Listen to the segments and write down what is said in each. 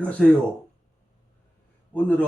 안녕하세요. 오늘은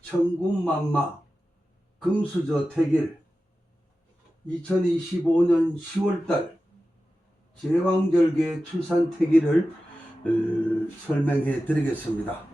천군만마 금수저 태길 2025년 10월달 제왕절개 출산 태길을 어, 설명해 드리겠습니다.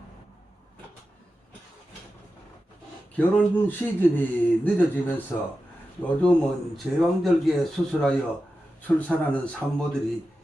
결혼 시즌이 늦어지면서 요즘은 제왕절개 수술하여 출산하는 산모들이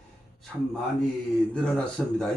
참 많이 늘어났습니다.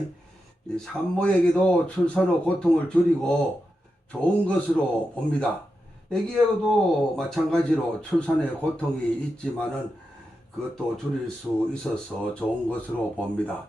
이 산모에게도 출산 후 고통을 줄이고 좋은 것으로 봅니다. 애기에도 마찬가지로 출산의 고통이 있지만은 그것도 줄일 수 있어서 좋은 것으로 봅니다.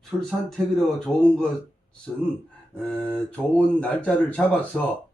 출산 태기로 좋은 것은 에, 좋은 날짜를 잡아서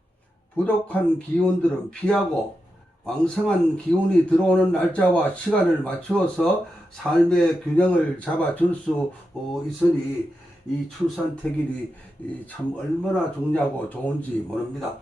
부족한 기운들은 피하고 왕성한 기운이 들어오는 날짜와 시간을 맞추어서 삶의 균형을 잡아줄 수 어, 있으니 이 출산 태길이 이참 얼마나 좋냐고 좋은지 모릅니다.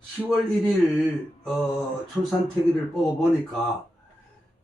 10월 1일 어, 출산 태길을 뽑아보니까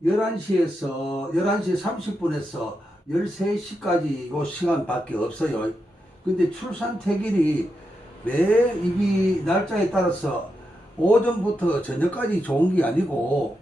11시에서 11시 30분에서 13시까지 요 시간밖에 없어요. 근데 출산 태길이 매 입이 날짜에 따라서 오전부터 저녁까지 좋은 게 아니고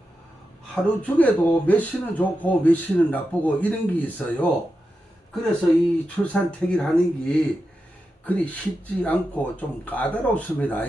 하루 중에도 몇 시는 좋고 몇 시는 나쁘고 이런 게 있어요. 그래서 이 출산 태길 하는 게 그리 쉽지 않고 좀 까다롭습니다.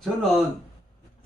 저는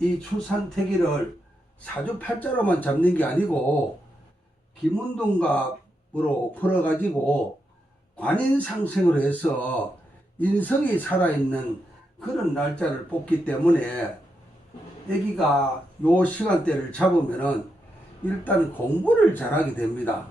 이 출산 태기를 사주팔자로만 잡는 게 아니고 김운동갑으로 풀어가지고 관인상생으로 해서 인성이 살아있는 그런 날짜를 뽑기 때문에 아기가 요 시간대를 잡으면은 일단 공부를 잘하게 됩니다.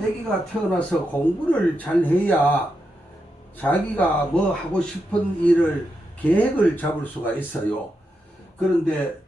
아기가 태어나서 공부를 잘 해야 자기가 뭐 하고 싶은 일을 계획을 잡을 수가 있어요. 그런데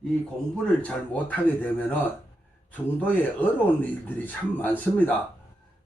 이 공부를 잘 못하게 되면은 중도에 어려운 일들이 참 많습니다.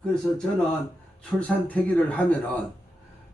그래서 저는 출산 태기를 하면은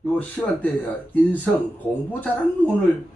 요 시간대에 인성 공부 잘하는 분을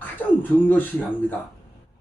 가장 중요시 합니다.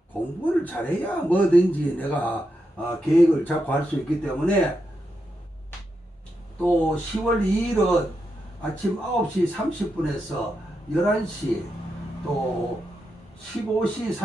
공부를 잘해야 뭐든지 내가 어, 계획을 잡고 할 수 있기 때문에 또 10월 2일은 아침 9시 30분에서 11시 또 15시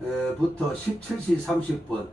30분부터 17시 30분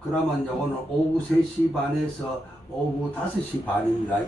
그러면 요거는 오후 3시 반에서 오후 5시 반입니다.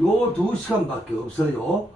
요 두 시간밖에 없어요.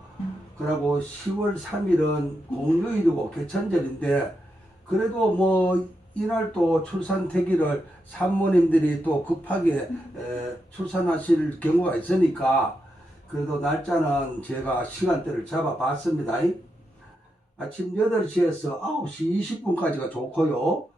그리고 10월 3일은 공휴일이고 개천절인데 그래도 뭐 이날 또 출산 태기를 산모님들이 또 급하게 에, 출산하실 경우가 있으니까 그래도 날짜는 제가 시간대를 잡아 봤습니다. 아침 8시에서 9시 20분까지가 좋고요.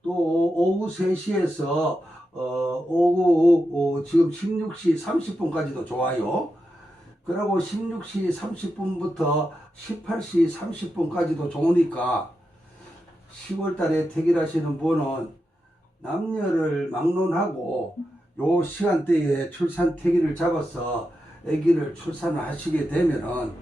또 오후 3시에서 어, 오후 어, 지금 16시 30분까지도 좋아요. 그리고 16시 30분부터 18시 30분까지도 좋으니까 10월 달에 퇴길하시는 분은 남녀를 막론하고 요 시간대에 출산 퇴길을 잡아서 아기를 출산을 하시게 되면은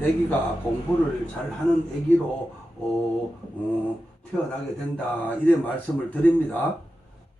아기가 공부를 잘 하는 아기로 어, 어, 태어나게 된다 이래 말씀을 드립니다.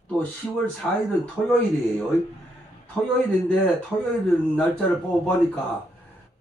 또 10월 4일은 토요일이에요. 토요일인데 토요일 날짜를 뽑아보니까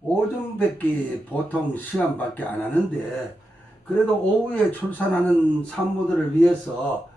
오전밖에 보통 시간밖에 안 하는데 그래도 오후에 출산하는 산모들을 위해서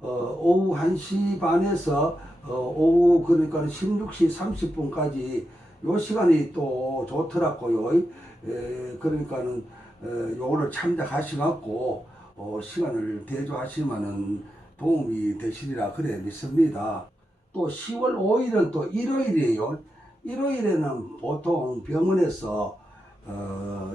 어, 오후 1시 반에서 어, 오후 그러니까 16시 30분까지 요 시간이 또 좋더라고요. 에, 그러니까는 에, 요거를 참작하시갖고 어, 시간을 대조하시면은 도움이 되시리라 그래 믿습니다. 또 10월 5일은 또 일요일이에요. 일요일에는 보통 병원에서 어,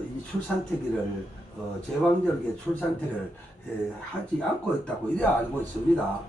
이 출산태기를 어, 제왕절개 출산태기를 에, 하지 않고 있다고 이래 알고 있습니다.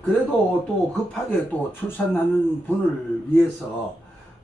그래도 또 급하게 또 출산하는 분을 위해서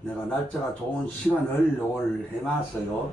내가 날짜가 좋은 시간을 요걸 해놨어요.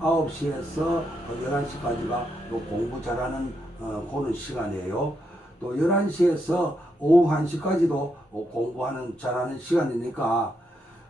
9시에서 11시까지가 요 공부 잘하는 어, 그런 시간이에요. 또 11시에서 오후 1시까지도 공부하는 잘하는 시간이니까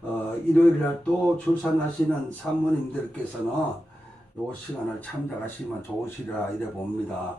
어, 일요일 날또 출산하시는 산모님들께서는 요 시간을 참작하시면 좋으시리라 이래 봅니다.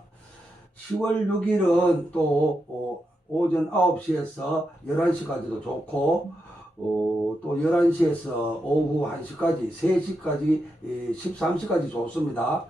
10월 6일은 또 어, 오전 9시에서 11시까지도 좋고 어, 또 11시에서 오후 1시까지 3시까지 13시까지 좋습니다.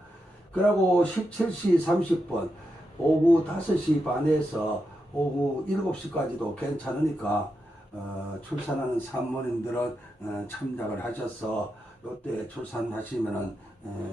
그리고 17시 30분 오후 5시 반에서 오후 7시까지도 괜찮으니까 어, 출산하는 산모님들은 어, 참작을 하셔서 이때 출산하시면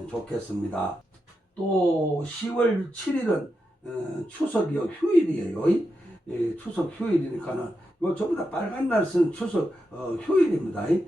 좋겠습니다. 또 10월 7일은 어, 추석 요 휴일이에요. 예, 추석 휴일이니까는 요 전부 다 빨간 날 쓴 추석 어, 휴일입니다. 예,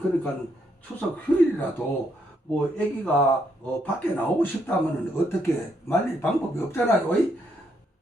그러니까 추석 휴일이라도 뭐 아기가 어, 밖에 나오고 싶다면 어떻게 말릴 방법이 없잖아요. 예?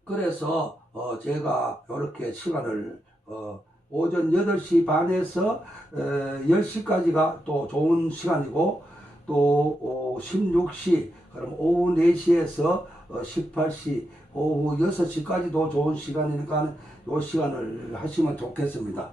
그래서 어, 제가 이렇게 시간을 어, 오전 8시 반에서 에, 10시까지가 또 좋은 시간이고 또 어, 16시 그럼 오후 4시에서 어, 18시 오후 6시까지도 좋은 시간이니까 이 시간을 하시면 좋겠습니다.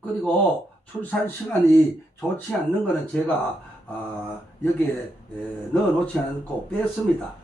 그리고 출산 시간이 좋지 않는 거는 제가 아, 여기에 에, 넣어 놓지 않고 뺐습니다.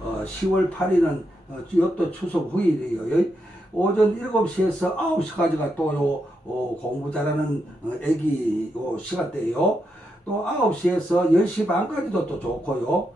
어, 10월 8일은 어, 이것도 추석 후일이에요. 오전 7시에서 9시까지가 또요 어, 공부 잘하는 어, 애기 요 시간대예요. 또 9시에서 10시 반까지도 또 좋고요.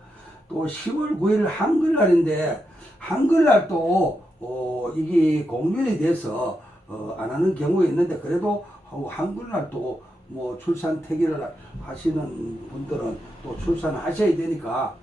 또 10월 9일 한글날인데 한글날 또 어, 이게 공연이 돼서 어, 안 하는 경우가 있는데 그래도 어, 한글날 또 뭐 출산 태기를 하시는 분들은 또 출산하셔야 되니까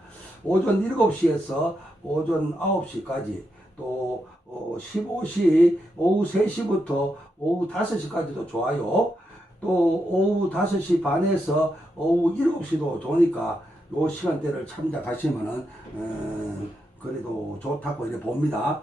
오전 7시에서 오전 9시까지 또 어, 15시 오후 3시부터 오후 5시까지도 좋아요. 또 오후 5시 반에서 오후 7시도 좋으니까 요 시간대를 참작하시면은 어, 그래도 좋다고 이렇게 봅니다.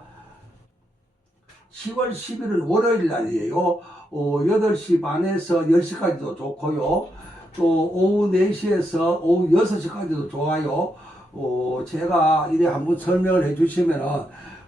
10월 10일은 월요일 날이에요. 어, 8시 반에서 10시까지도 좋고요. 또 오후 4시에서 오후 6시까지도 좋아요. 어, 제가 이래 한번 설명을 해 주시면은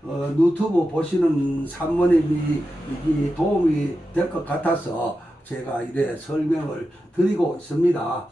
어, 유튜브 보시는 산모님이 이게 도움이 될 것 같아서 제가 이래 설명을 드리고 있습니다.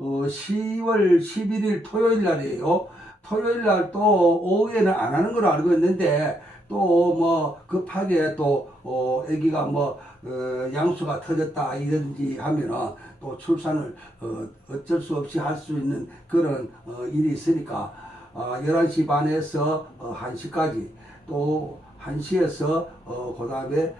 어, 10월 11일 토요일 날이에요. 토요일 날 또 오후에는 안 하는 걸로 알고 있는데 또 뭐 급하게 또 어, 아기가 뭐 어, 양수가 터졌다 이런지 하면은 또 출산을 어, 어쩔 수 없이 할 수 있는 그런 어, 일이 있으니까 어, 11시 반에서 어, 1시까지 또 1시에서 어, 그 다음에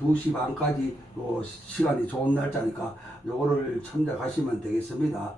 2시 반까지 요 시간이 좋은 날짜니까 요거를 참작하시면 되겠습니다.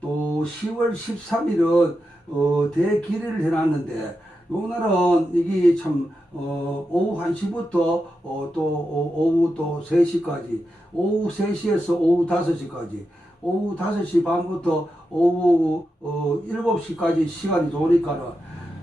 또 10월 13일은 어, 대기리를 해놨는데 요날은 이게 참 어, 오후 1시부터 어, 또 어, 오후 또 3시까지 오후 3시에서 오후 5시까지 오후 5시 반부터 오후 어, 7시까지 시간이 좋으니까는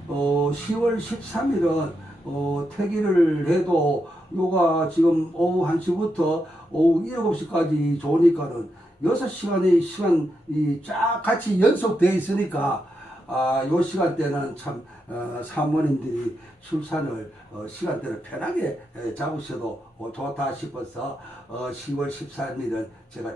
어, 10월 13일은 어, 퇴기를 해도 요가 지금 오후 1시부터 오후 7시까지 좋으니까는 6시간의 시간이 쫙 같이 연속되어 있으니까 아, 요 시간대는 참 어, 사모님들이 출산을 어, 시간대를 편하게 에, 잡으셔도 어, 좋다 싶어서 어, 10월 13일은 제가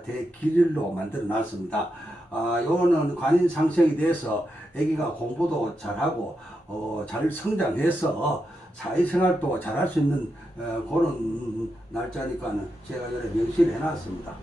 대기일로 만들어 놨습니다. 아, 요는 관인 상생이 돼서 아기가 공부도 잘하고 어, 잘 성장해서 사회생활도 잘할 수 있는 어, 그런 날짜니까는 제가 명시를 해놨습니다.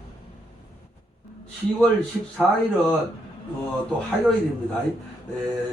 10월 14일은 어, 또 화요일입니다. 에,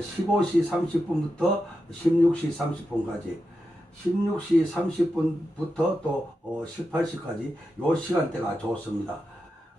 15시 30분부터 16시 30분까지 16시 30분부터 또 어, 18시까지 요 시간대가 좋습니다.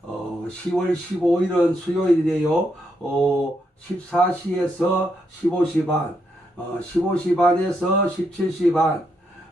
어, 10월 15일은 수요일이에요. 어, 14시에서 15시 반, 어, 15시 반에서 17시 반,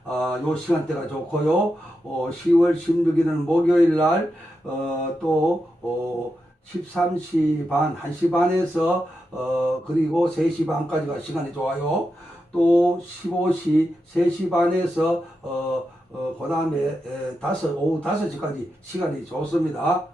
어, 요 시간대가 좋고요. 어, 10월 16일은 목요일 날, 어, 또, 어, 13시 반, 1시 반에서, 어, 그리고 3시 반까지가 시간이 좋아요. 또 15시, 3시 반에서, 어, 어, 그 다음에, 다섯, 오후 5시까지 시간이 좋습니다.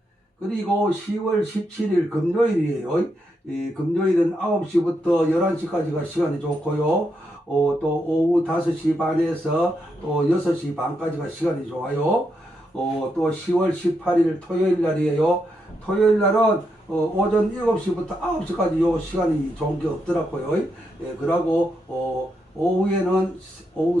그리고 10월 17일 금요일이에요. 이 금요일은 9시부터 11시까지가 시간이 좋고요. 어, 또 오후 5시 반에서 또 6시 반까지가 시간이 좋아요. 어, 또 10월 18일 토요일 날이에요. 토요일 날은 어, 오전 7시부터 9시까지 요 시간이 좋은 게 없더라고요. 예, 그러고 어, 오후에는 오후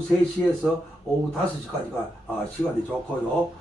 3시에서 오후 5시까지가 아, 시간이 좋고요.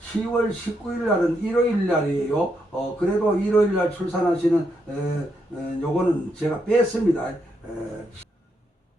10월 19일 날은 일요일 날이에요. 어, 그래도 일요일 날 출산하시는 에, 에, 요거는 제가 뺐습니다. 에,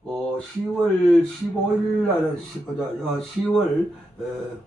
어, 10월 15일 날은 시, 어, 저, 어, 10월 에,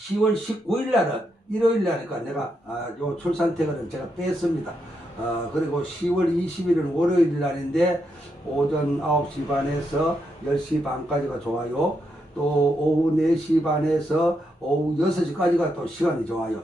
10월 19일 날은 일요일 날이니까 내가 아, 요 출산택을 제가 뺐습니다. 아, 그리고 10월 20일은 월요일 날인데 오전 9시 반에서 10시 반까지가 좋아요. 또 오후 4시 반에서 오후 6시까지가 또 시간이 좋아요.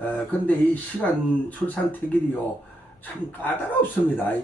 에, 근데 이 시간 출산택일이요. 참 까다롭습니다. 에,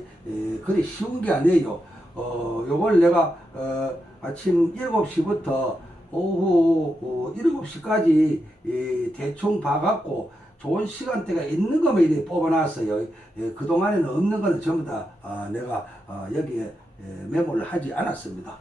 그리 쉬운 게 아니에요. 어, 요걸 내가 어, 아침 7시부터 오후 어, 7시까지 이, 대충 봐갖고 좋은 시간대가 있는 것만 이렇게 뽑아놨어요. 예, 그동안에는 없는 거는 전부 다 아, 내가 아, 여기에 예, 메모를 하지 않았습니다.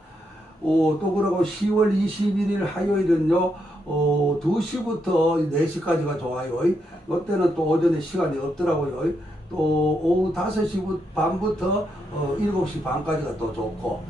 어, 또 그러고 10월 21일 화요일은요, 어, 2시부터 4시까지가 좋아요. 이때는 또 오전에 시간이 없더라고요. 또 오후 5시 반부터 어, 7시 반까지가 또 좋고,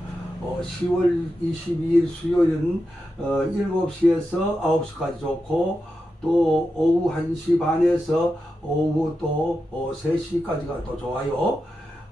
어, 10월 22일 수요일은 어, 7시에서 9시까지 좋고, 또 오후 1시 반에서 오후 또 어, 3시까지가 또 좋아요.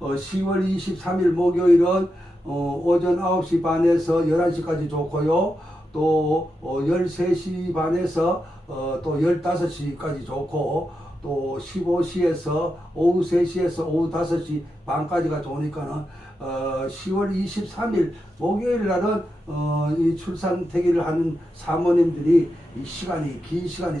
어, 10월 23일 목요일은 어, 오전 9시 반에서 11시까지 좋고요. 또 어, 13시 반에서 어, 또 15시까지 좋고 또 15시에서 오후 3시에서 오후 5시 반까지가 좋으니까는 어, 10월 23일 목요일 날은 어, 이 출산 대기를 하는 사모님들이 이 시간이 긴 시간이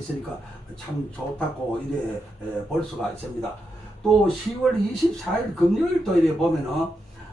있으니까 참 좋다고 이래 에, 볼 수가 있습니다. 또 10월 24일 금요일 또 이래 보면은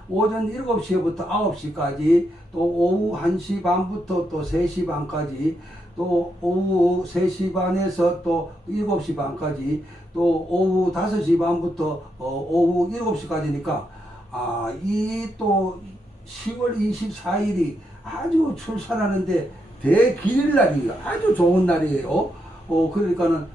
오전 7시부터 9시까지 또 오후 1시 반부터 또 3시 반까지 또 오후 3시 반에서 또 7시 반까지 또 오후 5시 반부터 어, 오후 7시까지니까 아, 이 또 10월 24일이 아주 출산하는데 대길일 날이 아주 좋은 날이에요. 어, 그러니까는,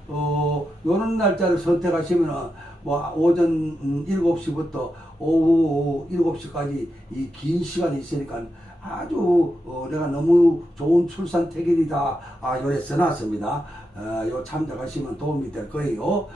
어, 요런 날짜를 선택하시면은, 뭐, 오전 음, 7시부터 오후 7시까지 이 긴 시간이 있으니까 아주, 어, 내가 너무 좋은 출산 택일이다. 아, 요래 써놨습니다. 어, 요 참작하시면 도움이 될 거예요.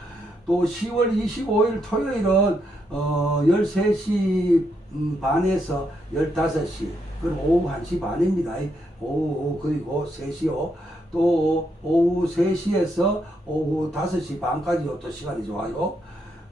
또 10월 25일 토요일은 어 13시 음, 반에서 15시 그럼 오후 1시 반입니다. 오후 그리고 3시요. 또 오후 3시에서 오후 5시 반까지요. 또 시간이 좋아요.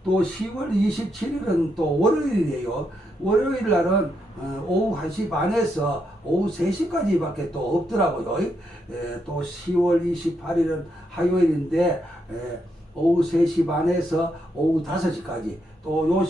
또 10월 27일은 또 월요일이에요. 월요일 날은 어, 오후 1시 반에서 오후 3시까지 밖에 또 없더라고요. 에, 또 10월 28일은 화요일인데 에, 오후 3시 반에서 오후 5시까지 또 요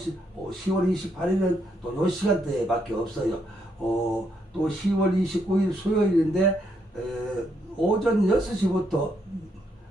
10월 28일은 또 요 시간대밖에 없어요. 어, 또 10월 29일 수요일인데 에, 오전 6시부터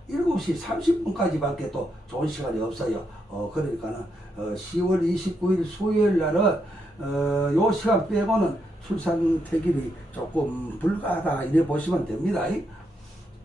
7시 30분까지밖에 또 좋은 시간이 없어요. 어, 그러니까는 어, 10월 29일 수요일 날은 어, 요 시간 빼고는 출산 태길이 조금 불가하다 이래 보시면 됩니다.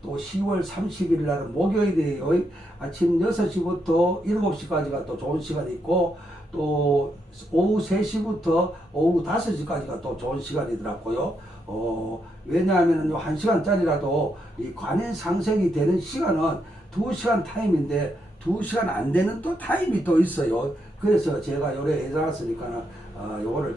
또 10월 30일 날은 목요일이에요. 아침 6시부터 7시까지가 또 좋은 시간이 있고 또 오후 3시부터 오후 5시까지가 또 좋은 시간이더라고요. 어, 왜냐하면 한 시간짜리라도 이 관인 상생이 되는 시간은 2시간 타임인데 2시간 안 되는 또 타임이 또 있어요. 그래서 제가 요래 해놨으니까 어, 요거를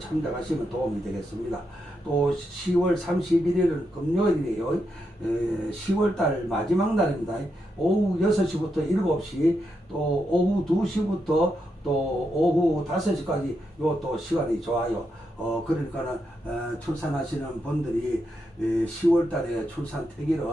참작하시면 도움이 되겠습니다. 또 10월 31일은 금요일이에요. 에, 10월달 마지막 날입니다. 오후 6시부터 7시, 또 오후 2시부터 또 오후 5시까지 요 또 시간이 좋아요. 어, 그러니까는 에, 출산하시는 분들이 10월달에 출산 태기를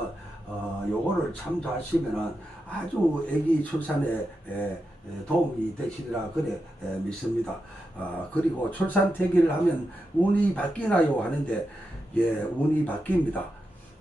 어, 요거를 참조하시면은 아주 아기 출산에 에, 에, 도움이 되시리라 그래 에, 믿습니다. 아, 그리고 출산 태기를 하면 운이 바뀌나요 하는데 예, 운이 바뀝니다.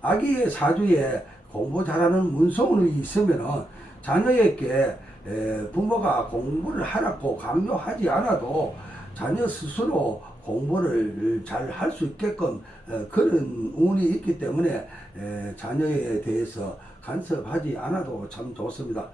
아기의 사주에 공부 잘하는 문성운이 있으면은 자녀에게 에, 부모가 공부를 하라고 강요하지 않아도 자녀 스스로 공부를 잘 할 수 있게끔 어, 그런 운이 있기 때문에 에, 자녀에 대해서 간섭하지 않아도 참 좋습니다.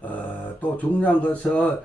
어, 또 중요한 것은 어,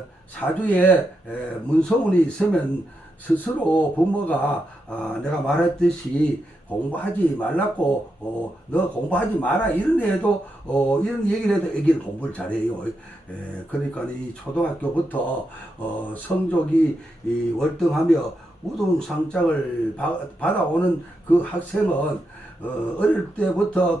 사주에 에, 문서운이 있으면 스스로 부모가 아, 내가 말했듯이 공부하지 말라고 어, 너 공부하지 마라 이런 애도 어, 이런 얘기를 해도 애기는 공부를 잘해요. 에, 그러니까 이 초등학교부터 어, 성적이 이 월등하며 우등상장을 바- 받아오는 그 학생은 어, 어릴 때부터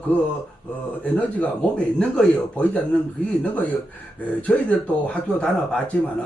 그 어, 에너지가 몸에 있는 거예요. 보이지 않는 그게 있는 거예요. 에, 저희들도 학교 다녀봤지만은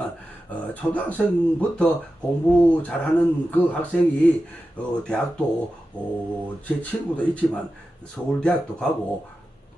어, 초등학생부터 공부 잘하는 그 학생이 어, 대학도 어, 제 친구도 있지만 서울대학도 가고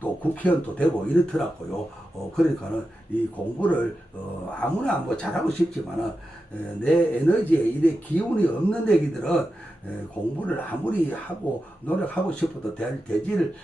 또 국회의원도 되고 이렇더라고요. 어, 그러니까는 이 공부를 어, 아무나 뭐 잘하고 싶지만은 에, 내 에너지에 이래 기운이 없는 애기들은 에, 공부를 아무리 하고 노력하고 싶어도 될, 되지를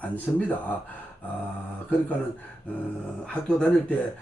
않습니다. 아, 그러니까는 어, 학교 다닐 때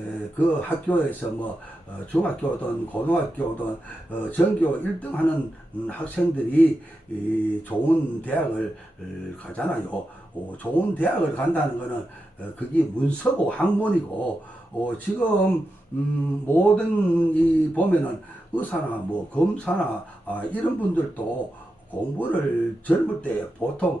그 학교에서 뭐 어, 중학교든 고등학교든 어, 전교 1등 하는 음, 학생들이 이 좋은 대학을 어, 가잖아요. 어, 좋은 대학을 간다는 거는 어, 그게 문서고 학문이고 어, 지금 음, 모든 이 보면은 의사나 뭐 검사나 아, 이런 분들도 공부를 젊을 때 보통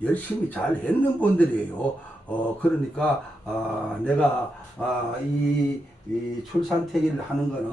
열심히 잘 했는 분들이에요. 어, 그러니까, 아, 내가, 아, 이, 이 출산태기를 하는 거는,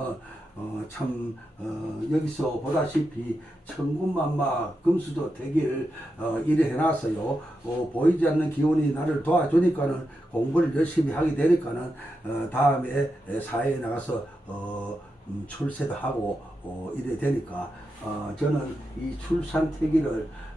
어, 참, 어, 여기서 보다시피 천군만마 금수저 되길, 어, 이래 해놨어요. 어, 보이지 않는 기운이 나를 도와주니까는 공부를 열심히 하게 되니까는, 어, 다음에 사회에 나가서, 어, 음, 출세도 하고, 어, 이래 되니까, 어, 저는 이 출산태기를 어,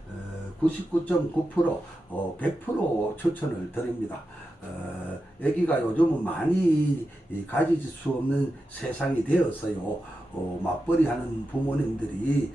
99.9% 어, 100% 추천을 드립니다. 어, 아기가 요즘은 많이 이, 가질 수 없는 세상이 되었어요. 어, 맞벌이 하는 부모님들이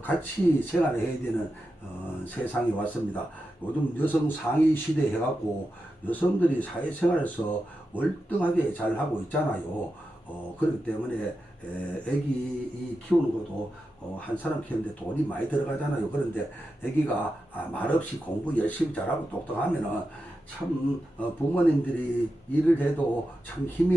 같이 생활을 해야 되는 어, 세상이 왔습니다. 요즘 여성 상위 시대 해갖고 여성들이 사회생활에서 월등하게 잘 하고 있잖아요. 어, 그렇기 때문에 에, 애기 이 키우는 것도 어, 한 사람 키우는데 돈이 많이 들어가잖아요. 그런데 애기가 아, 말없이 공부 열심히 잘하고 똑똑하면은 참 어, 부모님들이 일을 해도 참 힘이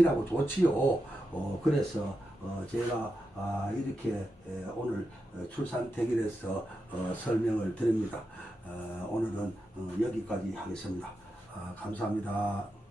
나고 좋지요. 어, 그래서 어, 제가 아, 이렇게 에, 오늘 어, 출산태길에서 어, 설명을 드립니다. 어, 오늘은 어, 여기까지 하겠습니다. 아, 감사합니다.